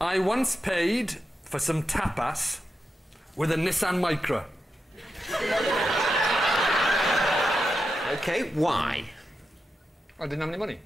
I once paid for some tapas with a Nissan Micra. OK, why? I didn't have any money.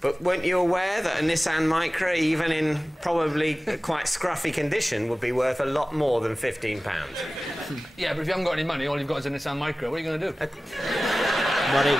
But weren't you aware that a Nissan Micra, even in probably quite scruffy condition, would be worth a lot more than £15? Yeah, but if you haven't got any money, all you've got is a Nissan Micra. What are you going to do? Money.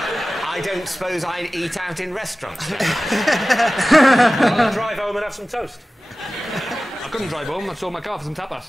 I don't suppose I'd eat out in restaurants. I'll drive home and have some toast. I couldn't drive home. I sold my car for some tapas.